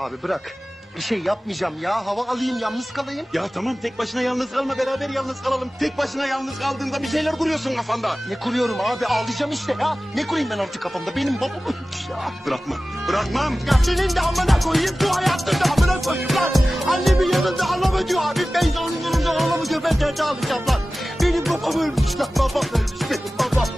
Abi bırak. Bir şey yapmayacağım ya. Hava alayım yalnız kalayım. Ya tamam tek başına yalnız kalma beraber yalnız kalalım. Tek başına yalnız kaldığında bir şeyler kuruyorsun kafanda. Ne kuruyorum abi ağlayacağım işte ya. Ne kurayım ben artık kafamda benim babam ölmüş ya. Bırakma. Bırakmam. Ya senin de amına koyayım bu hayatta da amına koyayım lan. Annemin yanında ağlama diyor abi. Ben onun yanında ağlama diyor. Ben nerede ağlayacağım lan. Benim babam ölmüş lan. Babam ölmüş benim babam.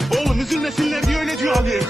Oğlum üzülmesinler diye öyle diyor abi.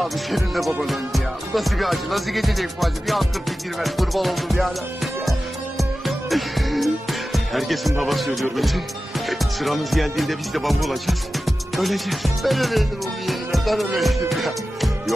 Abi senin de baban öldü ya. Nasıl bir acı? Nasıl geçecek bu acı? Bir hakkın fikir ver. Kurban oldum ya. Herkesin babası ölüyor Metin. Sıramız geldiğinde biz de baba olacağız. Öleceğiz. Ben öyleydim onun yerine. Ben öyleydim ya.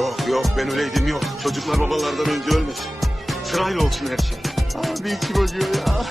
Yok yok ben öyleydim yok. Çocuklar babalardan önce ölmesin. Sırayla olsun her şey. Abi içim acıyor ya.